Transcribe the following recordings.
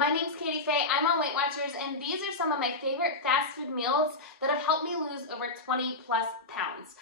my name's Katie Faye. I'm on Weight Watchers, and these are some of my favorite fast food meals that have helped me lose over 20 plus pounds.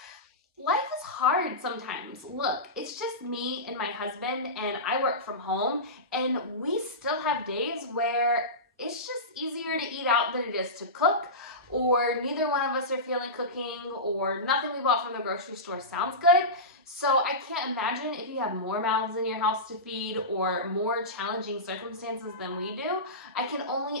Life is hard sometimes. Look, it's just me and my husband, and I work from home, and we still have days where it's just easier to eat out than it is to cook, or neither one of us are feeling cooking, or nothing we bought from the grocery store sounds good. So I can't imagine if you have more mouths in your house to feed or more challenging circumstances than we do. I can only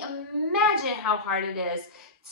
imagine how hard it is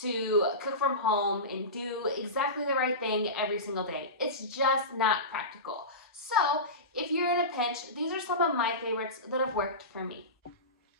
to cook from home and do exactly the right thing every single day. It's just not practical. So if you're in a pinch, these are some of my favorites that have worked for me.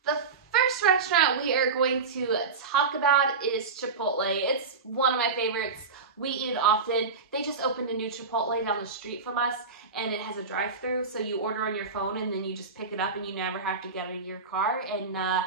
The first restaurant we are going to talk about is Chipotle. It's one of my favorites. We eat it often. They just opened a new Chipotle down the street from us and it has a drive through so you order on your phone and then you just pick it up and you never have to get out of your car and uh,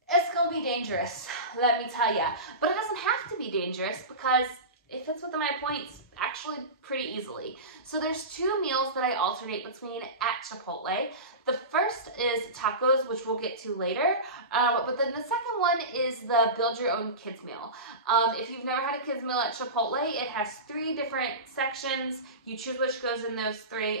it's gonna be dangerous, let me tell ya. But it doesn't have to be dangerous because it fits within my points actually pretty easily. So there's two meals that I alternate between at Chipotle. The first is tacos, which we'll get to later. Um, but then the second one is the build your own kids meal. Um, if you've never had a kids meal at Chipotle, it has three different sections. You choose which goes in those three,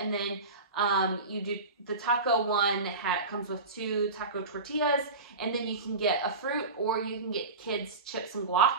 and then um, you do the taco one comes with two taco tortillas, and then you can get a fruit or you can get kids chips and guac.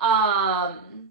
Um,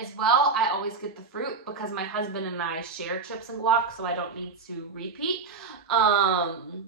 as well, I always get the fruit because my husband and I share chips and guac, so I don't need to repeat. Um,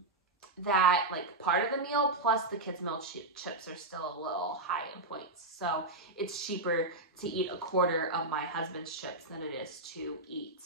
that like part of the meal plus the kids meal chips are still a little high in points so it's cheaper to eat a quarter of my husband's chips than it is to eat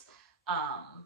um,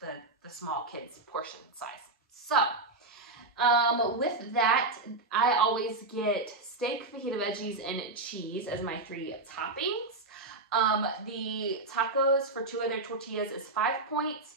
the the small kids portion size so um, with that i always get steak fajita veggies and cheese as my three toppings um, the tacos for two of their tortillas is five points.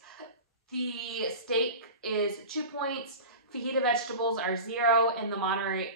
The steak is two points. Fajita vegetables are zero, and the Monterey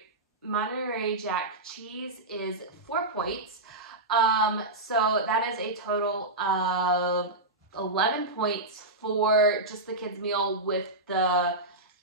Monterey Jack cheese is four points. Um, so that is a total of 11 points for just the kids' meal with the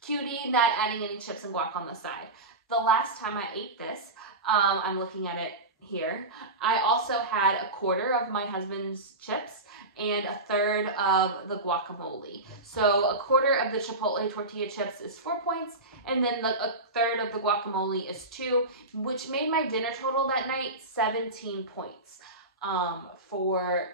cutie, not adding any chips and guac on the side. The last time I ate this, um, I'm looking at it here. I also had a quarter of my husband's chips and a third of the guacamole. So a quarter of the Chipotle tortilla chips is four points, and then the, a third of the guacamole is two, which made my dinner total that night 17 points um, for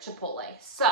Chipotle. So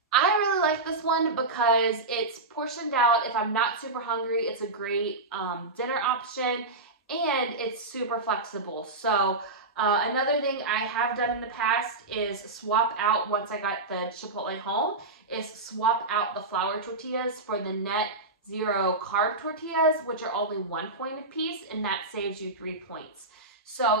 I really like this one because it's portioned out. If I'm not super hungry, it's a great um, dinner option, and it's super flexible. So uh, another thing I have done in the past is swap out, once I got the Chipotle home, is swap out the flour tortillas for the net zero carb tortillas, which are only one point a piece, and that saves you three points. So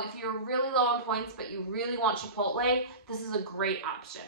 if you're really low on points, but you really want Chipotle, this is a great option.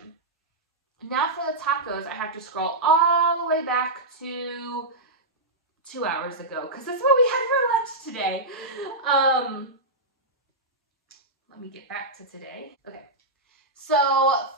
Now for the tacos, I have to scroll all the way back to two hours ago, because that's what we had for lunch today. Um, let me get back to today. Okay. So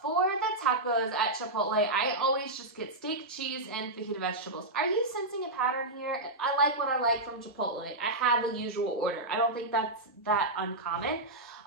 for the tacos at Chipotle, I always just get steak, cheese, and fajita vegetables. Are you sensing a pattern here? I like what I like from Chipotle. I have a usual order. I don't think that's that uncommon.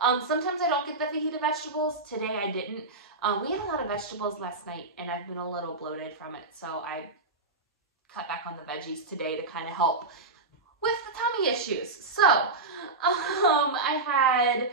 Um, sometimes I don't get the fajita vegetables. Today I didn't. Um, we had a lot of vegetables last night and I've been a little bloated from it. So I cut back on the veggies today to kind of help with the tummy issues. So um, I had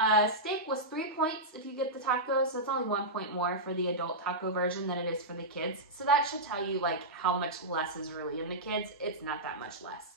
uh, steak was three points if you get the tacos, so it's only one point more for the adult taco version than it is for the kids. So that should tell you like how much less is really in the kids. It's not that much less.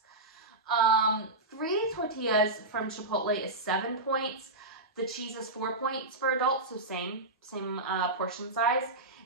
Um, three tortillas from Chipotle is seven points. The cheese is four points for adults, so same, same uh, portion size.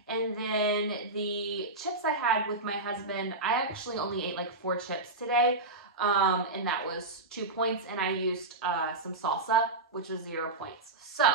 And then the chips I had with my husband, I actually only ate like four chips today. Um, and that was two points. And I used uh, some salsa, which was zero points. So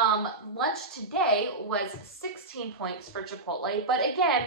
um, lunch today was 16 points for Chipotle. But again,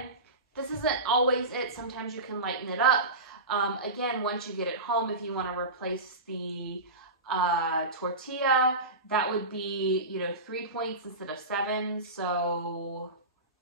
this isn't always it. Sometimes you can lighten it up. Um, again, once you get it home, if you want to replace the uh, tortilla, that would be, you know, three points instead of seven. So,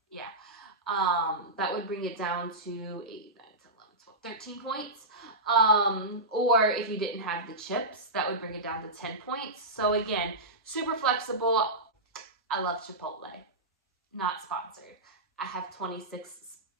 yeah, um, that would bring it down to 8, 9, 10, 11, 12, 13 points. Um, or if you didn't have the chips, that would bring it down to 10 points. So again, super flexible. I love Chipotle. Not sponsored. I have 26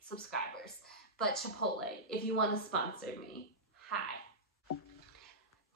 subscribers. But Chipotle, if you want to sponsor me, hi.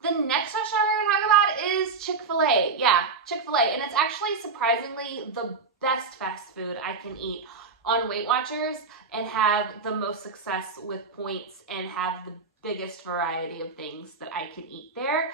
The next restaurant we're gonna talk about is Chick-fil-A. Yeah, Chick-fil-A. And it's actually surprisingly the best fast food I can eat on Weight Watchers and have the most success with points and have the biggest variety of things that I can eat there.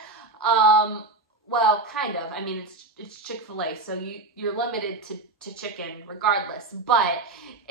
Um, well, kind of. I mean, it's it's Chick Fil A, so you you're limited to to chicken regardless. But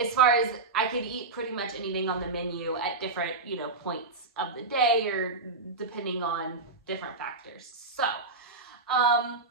as far as I could eat pretty much anything on the menu at different you know points of the day or depending on different factors. So, um,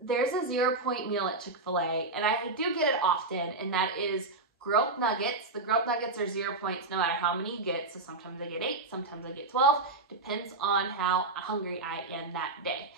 there's a zero point meal at Chick Fil A, and I do get it often, and that is grilled nuggets. The grilled nuggets are zero points no matter how many you get. So sometimes I get eight, sometimes I get 12. Depends on how hungry I am that day.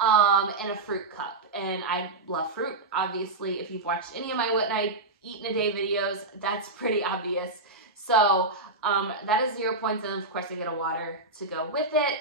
Um, and a fruit cup. And I love fruit. Obviously, if you've watched any of my What I Eat in a Day videos, that's pretty obvious. So um, that is zero points. And of course, I get a water to go with it.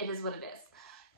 It is what it is.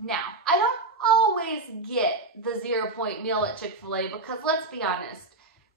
Now, I don't always get the zero point meal at Chick fil A because let's be honest,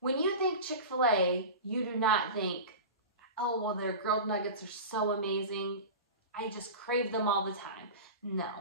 when you think Chick fil A, you do not think, oh, well, their grilled nuggets are so amazing. I just crave them all the time. No,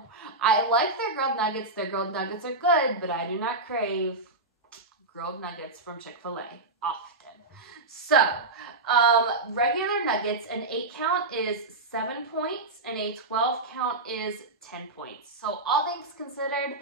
I like their grilled nuggets. Their grilled nuggets are good, but I do not crave grilled nuggets from Chick fil A often. So, um, regular nuggets, an 8 count is 7 points, and a 12 count is 10 points. So, all things considered,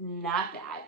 not bad.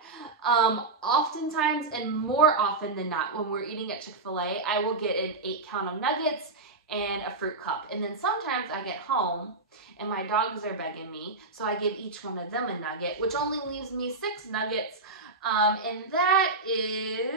Um, oftentimes and more often than not, when we're eating at Chick fil A, I will get an eight count of nuggets and a fruit cup. And then sometimes I get home and my dogs are begging me, so I give each one of them a nugget, which only leaves me six nuggets. Um, and that is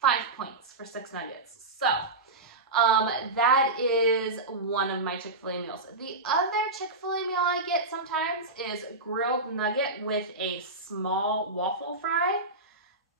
five points for six nuggets. So, um, that is one of my Chick-fil-A meals. The other Chick-fil-A meal I get sometimes is grilled nugget with a small waffle fry.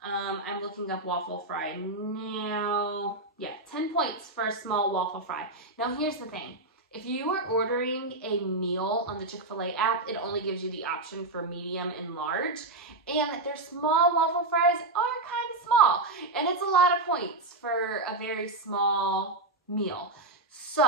Um, I'm looking up waffle fry now. Yeah, 10 points for a small waffle fry. Now here's the thing. If you are ordering a meal on the Chick-fil-A app, it only gives you the option for medium and large. And their small waffle fries are kind of small. And it's a lot of points for a very small meal. So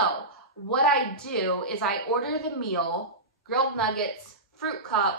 what I do is I order the meal, grilled nuggets, fruit cup,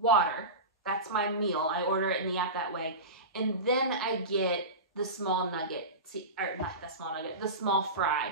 water. That's my meal. I order it in the app that way. And then I get the small nugget, to, or not the small nugget, the small fry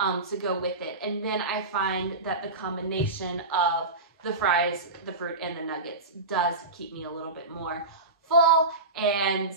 um, to go with it. And then I find that the combination of the fries, the fruit, and the nuggets does keep me a little bit more full. And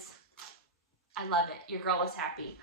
I love it. Your girl is happy.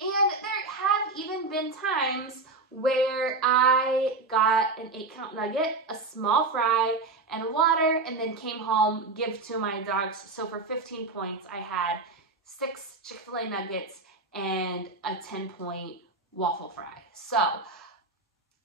And there have even been times where I got an eight count nugget, a small fry, and water, and then came home, give to my dogs. So for 15 points, I had six Chick-fil-A nuggets and a 10 point waffle fry. So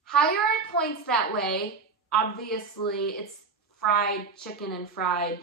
higher in points that way. Obviously, it's fried chicken and fried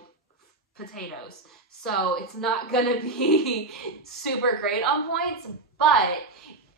potatoes. So it's not gonna be super great on points, but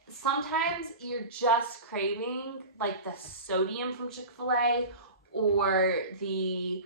sometimes you're just craving like the sodium from Chick-fil-A or the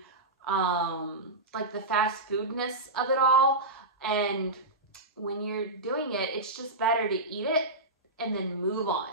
um like the fast foodness of it all. And when you're doing it it's just better to eat it and then move on.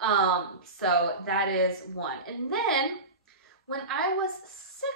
Um so that is one. And then when i was sick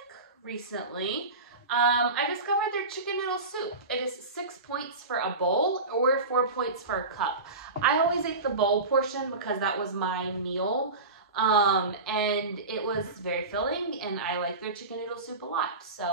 recently um, I discovered their chicken noodle soup. It is six points for a bowl or four points for a cup. I always ate the bowl portion because that was my meal. Um, and it was very filling and I like their chicken noodle soup a lot. So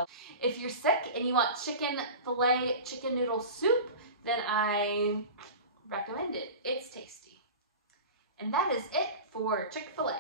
if you're sick and you want chicken filet chicken noodle soup, then I recommend it. It's tasty. And that is it for Chick-fil-A.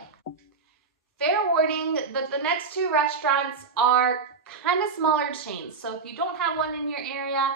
Fair warning that the next two restaurants are kind of smaller chains. So if you don't have one in your area,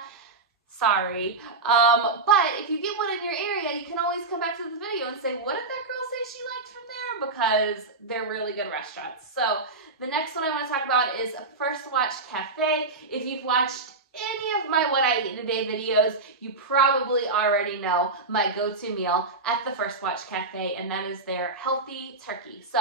sorry. Um, but if you get one in your area, you can always come back to the video and say, what did that girl say she liked from there? Because they're really good restaurants. So the next one I want to talk about is First Watch Cafe. If you've watched any of my what I eat in a day videos, you probably already know my go-to meal at the First Watch Cafe, and that is their healthy turkey. So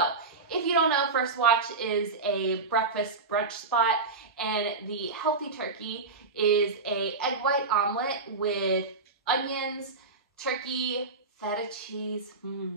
if you don't know, First Watch is a breakfast brunch spot, and the healthy turkey is a egg white omelet with onions, turkey, feta cheese, mm,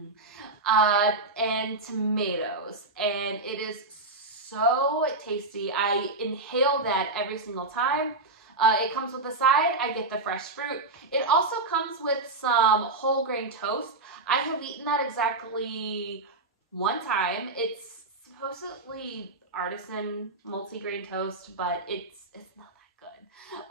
uh, and tomatoes. And it is so tasty. I inhale that every single time. Uh, it comes with a side. I get the fresh fruit. It also comes with some whole grain toast. I have eaten that exactly one time. It's supposedly artisan multi-grain toast, but it's it's not that good,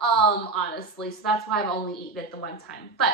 um, honestly. So that's why I've only eaten it the one time. But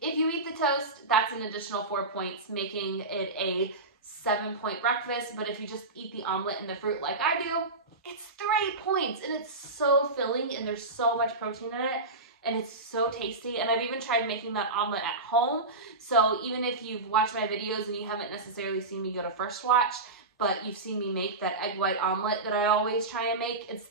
if you eat the toast, that's an additional four points, making it a seven point breakfast. But if you just eat the omelet and the fruit like I do, it's three points and it's so filling and there's so much protein in it and it's so tasty. And I've even tried making that omelet at home. So even if you've watched my videos and you haven't necessarily seen me go to First Watch, but you've seen me make that egg white omelet that I always try and make, it's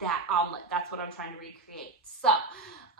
that omelet. That's what I'm trying to recreate. So,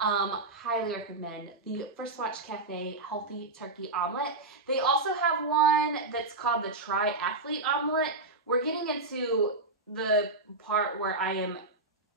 um, highly recommend the First Watch Cafe Healthy Turkey Omelet. They also have one that's called the Triathlete Omelet. We're getting into the part where I am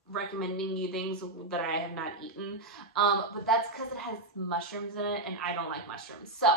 recommending you things that I have not eaten. Um, but that's because it has mushrooms in it and I don't like mushrooms. So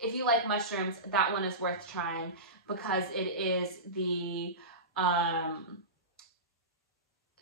if you like mushrooms, that one is worth trying because it is the um,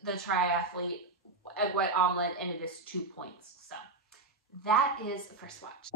the triathlete egg white omelet and it is two points. So that is first watch.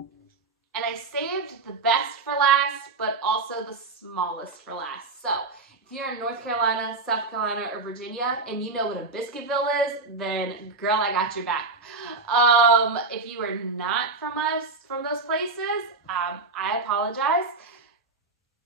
And I saved the best for last, but also the smallest for last. So if you're in North Carolina, South Carolina, or Virginia, and you know what a Biscuitville is, then girl, I got your back. Um, if you are not from us, from those places, um, I apologize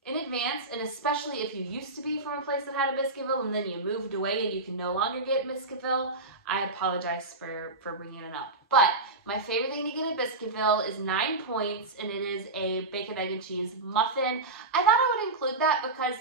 in advance, and especially if you used to be from a place that had a Biscuitville and then you moved away and you can no longer get Biscuitville, I apologize for, for bringing it up. But my favorite thing to get at Biscuitville is nine points, and it is a bacon, egg, and cheese muffin. I thought I would include that because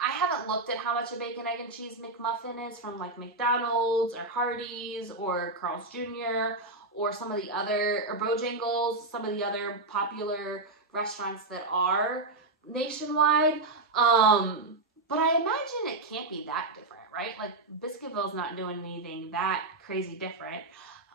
I haven't looked at how much a bacon, egg, and cheese McMuffin is from like McDonald's or Hardee's or Carl's Jr. or some of the other, or Bojangles, some of the other popular restaurants that are nationwide. Um, but I imagine it can't be that different, right? Like Biscuitville's not doing anything that crazy different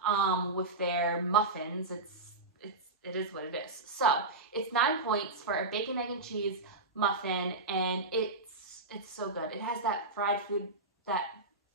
um, with their muffins. It's it's it is what it is. So it's nine points for a bacon, egg, and cheese muffin, and it's it's so good. It has that fried food, that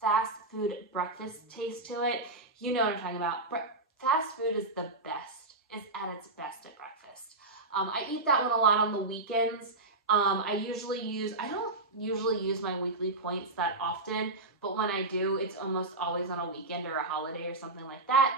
fast food breakfast taste to it. You know what I'm talking about. Fast food is the best. Is at its best at breakfast. Um, I eat that one a lot on the weekends. Um, I usually use. I don't usually use my weekly points that often, but when I do, it's almost always on a weekend or a holiday or something like that.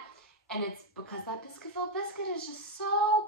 And it's because that biscuit Biscuitville biscuit is just so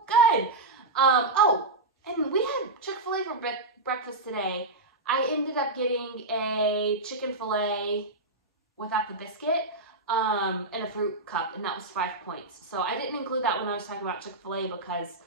good. Um, oh, and we had Chick-fil-A for bre- breakfast today. I ended up getting a chicken filet without the biscuit um, and a fruit cup, and that was five points. So I didn't include that when I was talking about Chick-fil-A because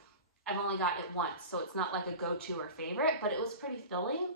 I've only got it once, so it's not like a go-to or favorite, but it was pretty filling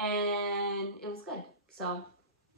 and it was good. So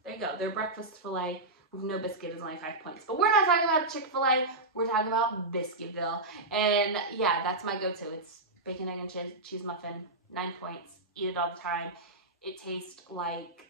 there you go. Their breakfast filet with no biscuit is only five points. But we're not talking about Chick-fil-A. We're talking about Biscuitville. And yeah, that's my go-to. It's bacon, egg, and cheese, muffin. Nine points. Eat it all the time. It tastes like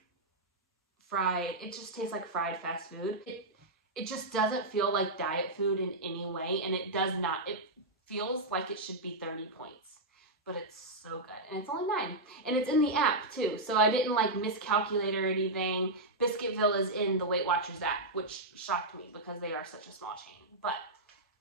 fried. It just tastes like fried fast food. It, it just doesn't feel like diet food in any way. And it does not. It feels like it should be 30 points but it's so good. And it's only nine. And it's in the app too. So I didn't like miscalculate or anything. Biscuitville is in the Weight Watchers app, which shocked me because they are such a small chain. But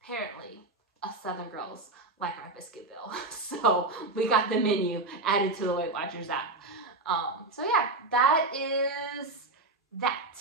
apparently, us Southern girls like our Biscuitville. so we got the menu added to the Weight Watchers app. Um, so yeah, that is that.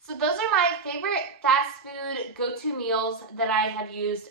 so those are my favorite fast food go-to meals that I have used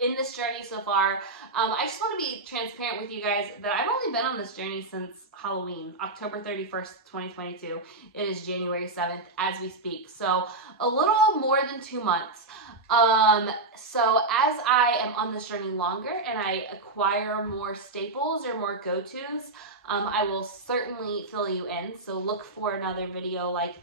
in this journey so far. Um, I just want to be transparent with you guys that I've only been on this journey since Halloween, October 31st, 2022. It is January 7th as we speak. So a little more than two months. Um, so as I am on this journey longer and I acquire more staples or more go-tos, um, I will certainly fill you in. So look for another video like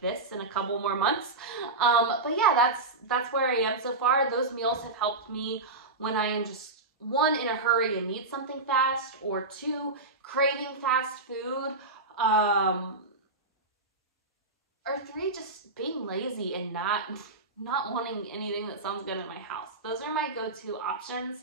this in a couple more months. Um, but yeah, that's that's where I am so far. Those meals have helped me when I am just one in a hurry and need something fast, or two craving fast food, um, or three just being lazy and not not wanting anything that sounds good in my house. Those are my go-to options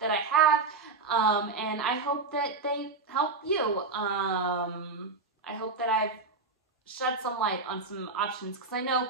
that I have, um, and I hope that they help you. Um, I hope that I've shed some light on some options because I know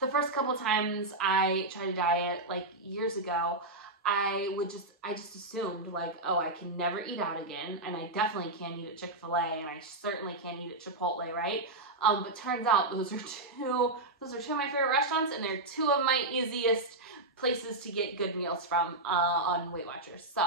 the first couple times I tried to diet, like years ago, I would just, I just assumed like, oh, I can never eat out again, and I definitely can't eat at Chick Fil A, and I certainly can't eat at Chipotle, right? Um, but turns out those are two, those are two of my favorite restaurants, and they're two of my easiest places to get good meals from uh, on Weight Watchers. So.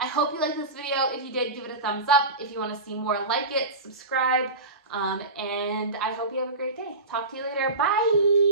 I hope you liked this video. If you did, give it a thumbs up. If you want to see more, like it, subscribe, um, and I hope you have a great day. Talk to you later. Bye!